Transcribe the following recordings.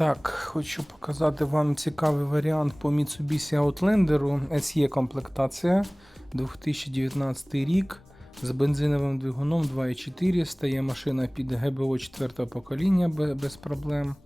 Так, хочу показати вам цікавий варіант по Mitsubishi Outlander SE комплектація 2019 рік з бензиновим двигуном 2.4. Стає машина під ГБО 4 покоління без проблем.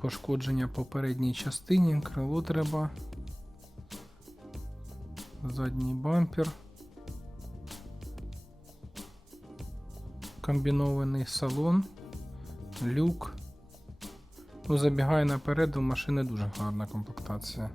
Пошкодження по передній частині, крило треба. Задній бампер. Комбінований салон, люк. Ну, забігаю наперед, у машини дуже гарна комплектація.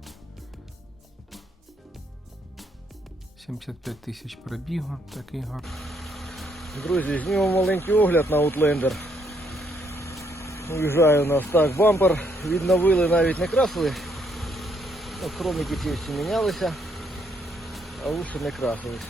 75 тисяч пробігу, такий гарний. Друзі, знімемо маленький огляд на Outlander. Уїжджає у нас так, бампер відновили, навіть не красили. Хромики ці всі мінялися, а уші не красились.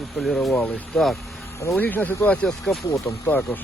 І полірувались. Так, аналогічна ситуація з капотом також.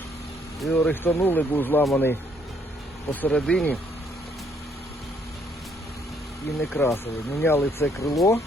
Його рихтанули, був зламаний посередині. І не красили. Міняли це крило.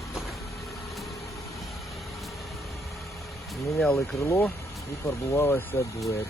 Міняли крило і фарбувалася двері.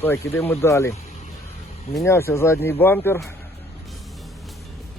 Так, ідемо далі. Мінявся задній бампер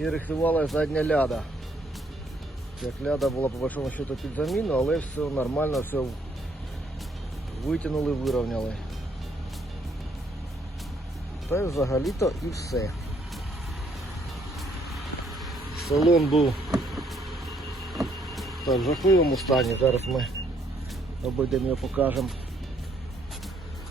і рихтувалася задня ляда. Як ляда була по большому счету під заміну, але все нормально, все витягнули, вирівняли. Й взагалі-то і все. Салон був так, в жахливому стані. Зараз ми обійдемо його покажемо.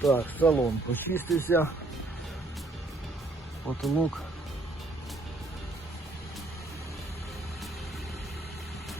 Так, салон почистився. Потолок.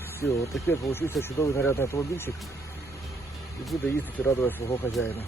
Все, вот такий получився чудовий нарядний автомобільчик. Буде їздити радувати свого хазяїна.